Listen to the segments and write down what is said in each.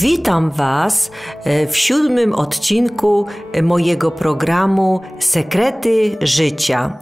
Witam Was e, w siódmym odcinku mojego programu Sekrety Życia.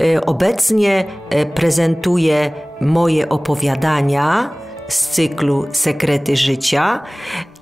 E, obecnie e, prezentuję moje opowiadania z cyklu Sekrety Życia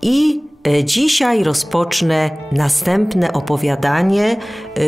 i dzisiaj rozpocznę następne opowiadanie,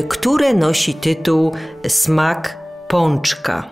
które nosi tytuł Smak pączka.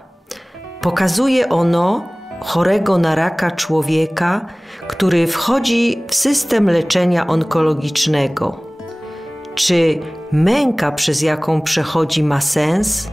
Pokazuje ono chorego na raka człowieka, który wchodzi w system leczenia onkologicznego. Czy męka, przez jaką przechodzi, ma sens?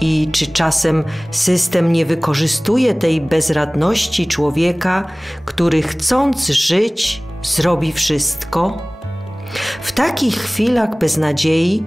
I czy czasem system nie wykorzystuje tej bezradności człowieka, który chcąc żyć, zrobi wszystko? W takich chwilach beznadziei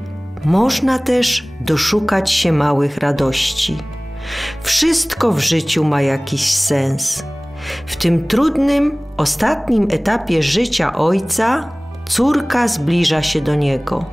można też doszukać się małych radości. Wszystko w życiu ma jakiś sens. W tym trudnym, ostatnim etapie życia ojca córka zbliża się do niego.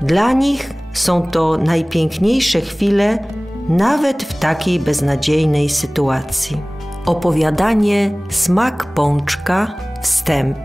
Dla nich są to najpiękniejsze chwile, nawet w takiej beznadziejnej sytuacji. Opowiadanie Smak pączka Wstęp.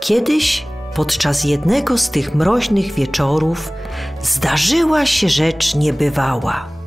Kiedyś podczas jednego z tych mroźnych wieczorów zdarzyła się rzecz niebywała.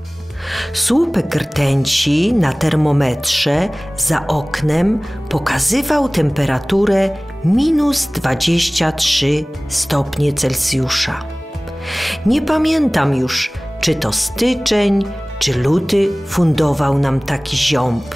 Słupek rtęci na termometrze za oknem pokazywał temperaturę minus 23 stopnie Celsjusza. Nie pamiętam już, czy to styczeń, czy luty fundował nam taki ziąb.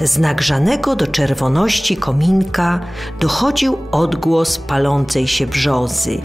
Z nagrzanego do czerwoności kominka dochodził odgłos palącej się brzozy.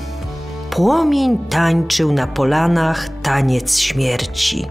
Płomień tańczył na polanach taniec śmierci.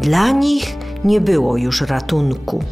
Dla nich nie było już ratunku.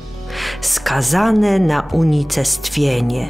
Skazane na unicestwienie.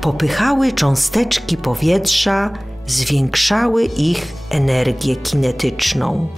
Popychały cząsteczki powietrza, zwiększały ich energię kinetyczną.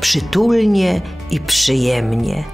Przytulnie i przyjemnie.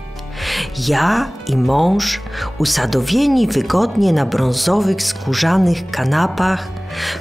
Ja i mąż, usadowieni wygodnie na brązowych skórzanych kanapach,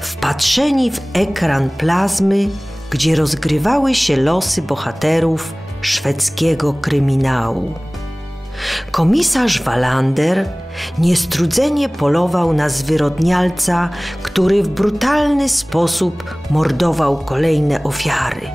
wpatrzeni w ekran plazmy, gdzie rozgrywały się losy bohaterów szwedzkiego kryminału. Komisarz Wallander niestrudzenie polował na zwyrodnialca, który w brutalny sposób mordował kolejne ofiary.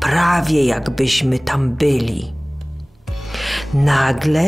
Prawie jakbyśmy tam byli. Nagle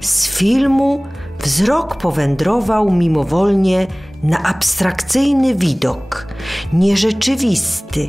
z filmu wzrok powędrował mimowolnie na abstrakcyjny widok, nierzeczywisty,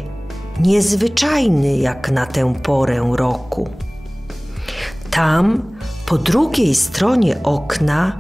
niezwyczajny jak na tę porę roku. Tam, po drugiej stronie okna,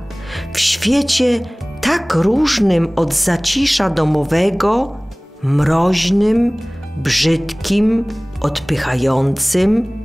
w świecie tak różnym od zacisza domowego, mroźnym, brzydkim, odpychającym,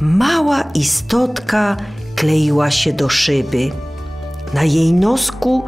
mała istotka kleiła się do szyby. Na jej nosku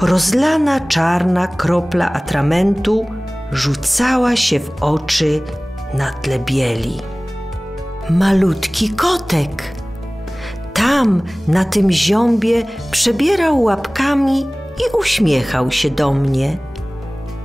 rozlana czarna kropla atramentu rzucała się w oczy na tle bieli. Malutki kotek. Tam, na tym ziąbie, przebierał łapkami i uśmiechał się do mnie.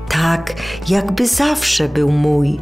Tak, jakby zawsze był mój.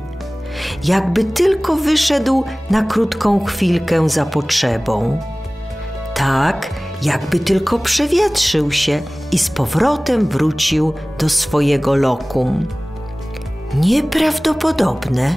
Jakby tylko wyszedł na krótką chwilkę za potrzebą. Tak, jakby tylko przewietrzył się i z powrotem wrócił do swojego lokum. Nieprawdopodobne.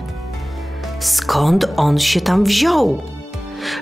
Skąd on się tam wziął?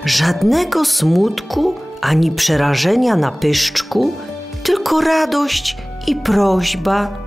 Żadnego smutku ani przerażenia na pyszczku, tylko radość i prośba.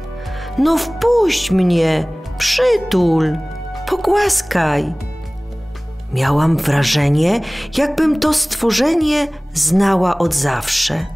No wpuść mnie, przytul, pogłaskaj. Miałam wrażenie, jakbym to stworzenie znała od zawsze.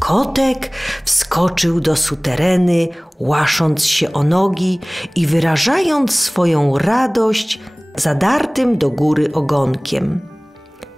Kotek wskoczył do sutereny, łasząc się o nogi i wyrażając swoją radość zadartym do góry ogonkiem.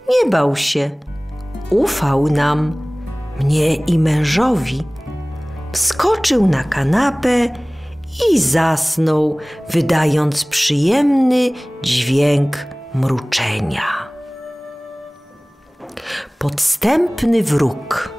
Nie bał się, ufał nam, mnie i mężowi. Wskoczył na kanapę i zasnął, wydając przyjemny dźwięk mruczenia. Podstępny wróg.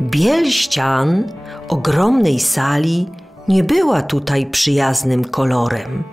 Biel ścian ogromnej sali nie była tutaj przyjaznym kolorem.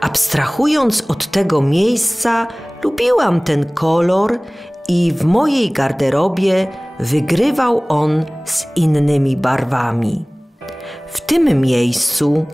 Abstrahując od tego miejsca, lubiłam ten kolor i w mojej garderobie wygrywał on z innymi barwami. W tym miejscu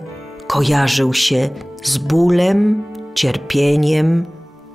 kojarzył się z bólem, cierpieniem,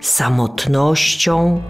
samotnością,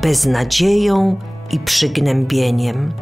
beznadzieją i przygnębieniem.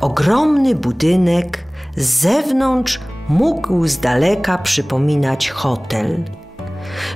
Ogromny budynek z zewnątrz mógł z daleka przypominać hotel.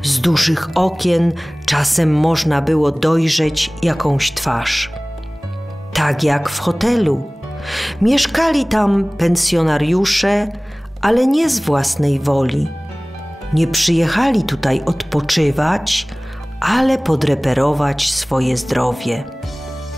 Z dużych okien czasem można było dojrzeć jakąś twarz. Tak jak w hotelu. Mieszkali tam pensjonariusze, ale nie z własnej woli. Nie przyjechali tutaj odpoczywać, ale podreperować swoje zdrowie.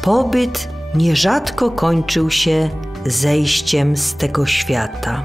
Pobyt nierzadko kończył się zejściem z tego świata.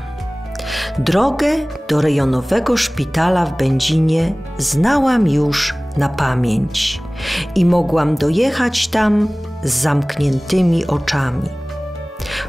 Drogę do rejonowego szpitala w Będzinie znałam już na pamięć i mogłam dojechać tam z zamkniętymi oczami.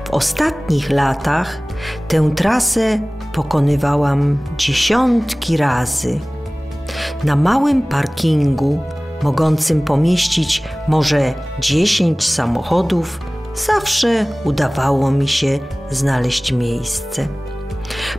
W ostatnich latach tę trasę pokonywałam dziesiątki razy. Na małym parkingu, mogącym pomieścić może dziesięć samochodów, zawsze udawało mi się znaleźć miejsce.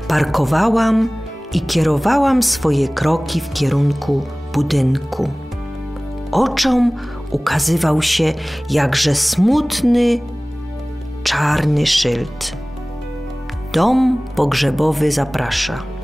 Parkowałam i kierowałam swoje kroki w kierunku budynku. Oczom ukazywał się jakże smutny, czarny szyld. Dom pogrzebowy zaprasza.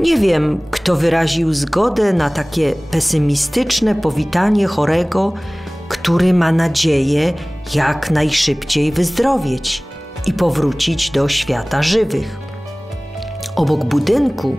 Nie wiem, kto wyraził zgodę na takie pesymistyczne powitanie chorego, który ma nadzieję jak najszybciej wyzdrowieć i powrócić do świata żywych. Obok budynku,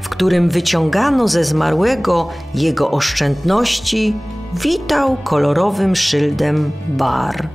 w którym wyciągano ze zmarłego jego oszczędności, witał kolorowym szyldem bar.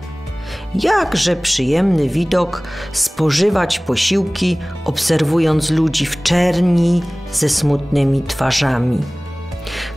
Jakże przyjemny widok spożywać posiłki, obserwując ludzi w czerni ze smutnymi twarzami.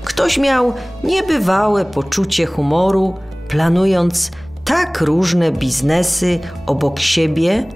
Ktoś miał niebywałe poczucie humoru, planując tak różne biznesy obok siebie,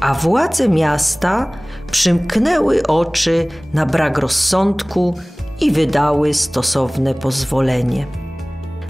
a władze miasta przymknęły oczy na brak rozsądku i wydały stosowne pozwolenie.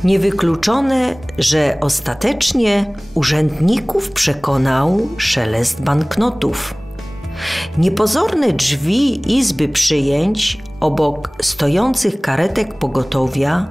Niewykluczone, że ostatecznie urzędników przekonał szelest banknotów. Niepozorne drzwi izby przyjęć obok stojących karetek pogotowia,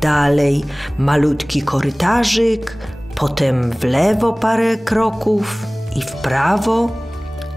dalej malutki korytarzyk, potem w lewo parę kroków i w prawo,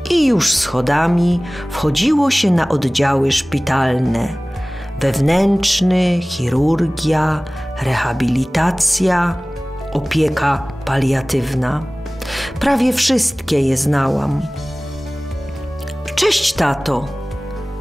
i już schodami wchodziło się na oddziały szpitalne wewnętrzny, chirurgia, rehabilitacja, opieka paliatywna. Prawie wszystkie je znałam. Cześć, tato!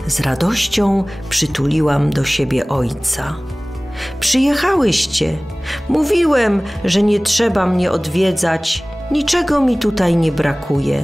Z radością przytuliłam do siebie ojca. Przyjechałyście. Mówiłem, że nie trzeba mnie odwiedzać. Niczego mi tutaj nie brakuje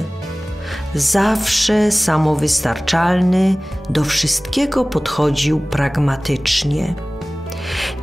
zawsze samowystarczalny, do wszystkiego podchodził pragmatycznie.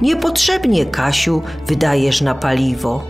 Niepotrzebnie, Kasiu, wydajesz na paliwo.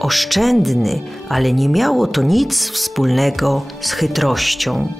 Oszczędny, ale nie miało to nic wspólnego z chytrością.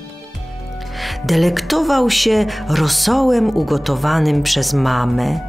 Delektował się rosołem ugotowanym przez mamę.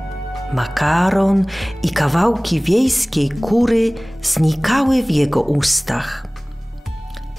Makaron i kawałki wiejskiej kury znikały w jego ustach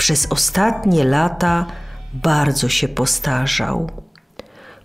przez ostatnie lata bardzo się postarzał.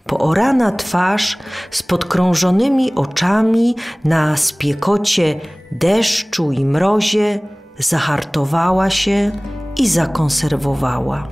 Poorana twarz z podkrążonymi oczami na spiekocie deszczu i mrozie zahartowała się i zakonserwowała.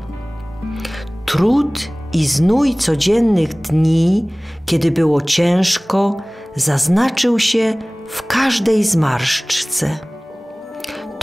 Trud i znój codziennych dni, kiedy było ciężko, zaznaczył się w każdej zmarszczce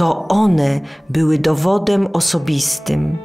to one były dowodem osobistym,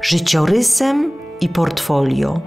życiorysem i portfolio.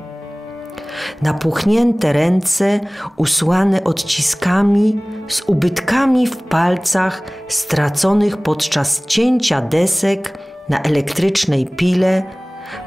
Napuchnięte ręce, usłane odciskami, z ubytkami w palcach straconych podczas cięcia desek na elektrycznej pile,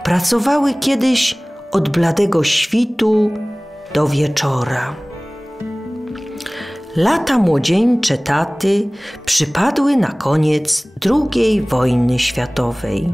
pracowały kiedyś od bladego świtu do wieczora. Lata młodzieńcze taty przypadły na koniec II wojny światowej.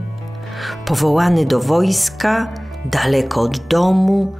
Powołany do wojska, daleko od domu,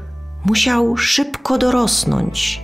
musiał szybko dorosnąć.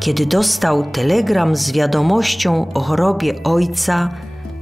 kiedy dostał telegram z wiadomością o chorobie ojca,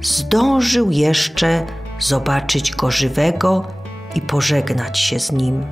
zdążył jeszcze zobaczyć go żywego i pożegnać się z nim.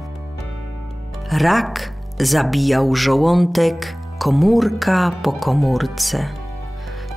Rak zabijał żołądek komórka po komórce.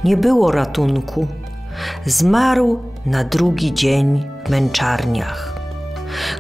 Nie było ratunku. Zmarł na drugi dzień w męczarniach.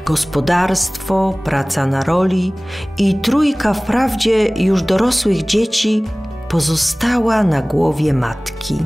Gospodarstwo, praca na roli i trójka wprawdzie już dorosłych dzieci pozostała na głowie matki.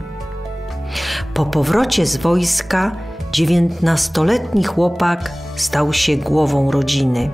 Po powrocie z wojska dziewiętnastoletni chłopak stał się głową rodziny.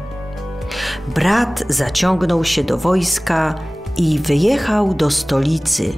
Brat zaciągnął się do wojska i wyjechał do stolicy.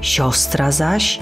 Siostra zaś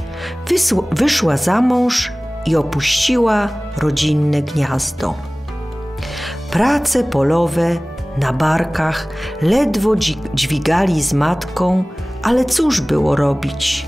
wyszła za mąż i opuściła rodzinne gniazdo. Prace polowe na barkach ledwo dźwigali z matką, ale cóż było robić?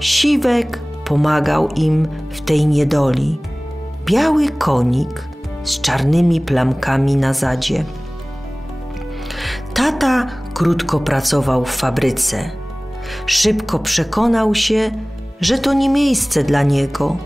Siwek pomagał im w tej niedoli. Biały konik z czarnymi plamkami na zadzie. Tata krótko pracował w fabryce. Szybko przekonał się, że to nie miejsce dla niego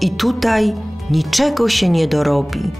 i tutaj niczego się nie dorobi.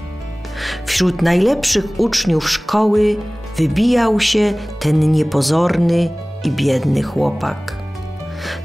Wśród najlepszych uczniów szkoły wybijał się ten niepozorny i biedny chłopak.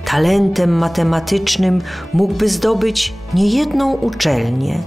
Talentem matematycznym mógłby zdobyć niejedną uczelnię,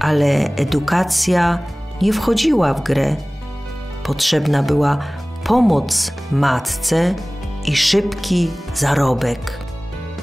ale edukacja nie wchodziła w grę. Potrzebna była pomoc matce i szybki zarobek.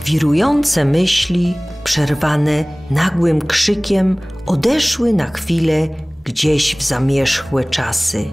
Wirujące myśli, przerwane nagłym krzykiem, odeszły na chwilę gdzieś w zamierzchłe czasy.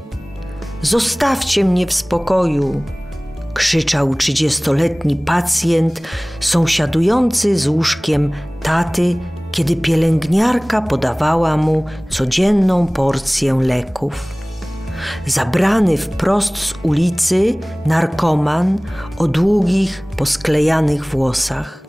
Zostawcie mnie w spokoju! krzyczał trzydziestoletni pacjent sąsiadujący z łóżkiem taty, kiedy pielęgniarka podawała mu codzienną porcję leków. Zabrany wprost z ulicy narkoman o długich, posklejanych włosach.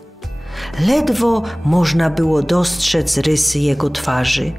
Ledwo można było dostrzec rysy jego twarzy.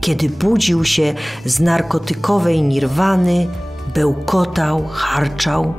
Kiedy budził się z narkotykowej nirwany, bełkotał, harczał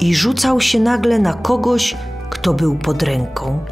i rzucał się nagle na kogoś, kto był pod ręką.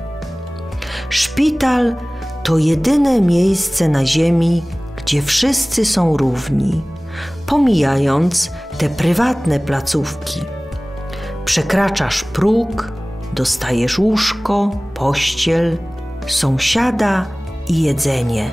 Szpital to jedyne miejsce na ziemi, gdzie wszyscy są równi pomijając te prywatne placówki. Przekraczasz próg, dostajesz łóżko, pościel, sąsiada i jedzenie.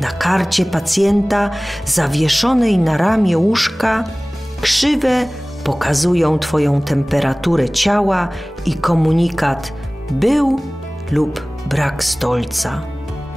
Na karcie pacjenta zawieszonej na ramię łóżka krzywe pokazują Twoją temperaturę ciała i komunikat był lub brak stolca.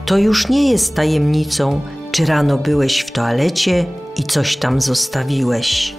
To już nie jest tajemnicą, czy rano byłeś w toalecie i coś tam zostawiłeś.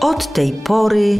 Od tej pory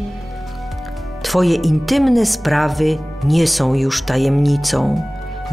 Twoje intymne sprawy nie są już tajemnicą.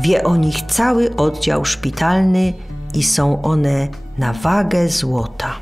Wie o nich cały oddział szpitalny i są one na wagę złota.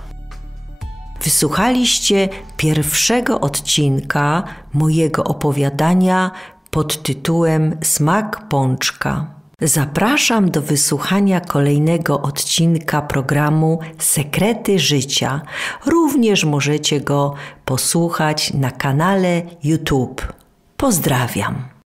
Wysłuchaliście pierwszego odcinka mojego opowiadania pod tytułem Smak pączka. Zapraszam do wysłuchania kolejnego odcinka programu Sekrety Życia. Również możecie go posłuchać na kanale YouTube. Pozdrawiam.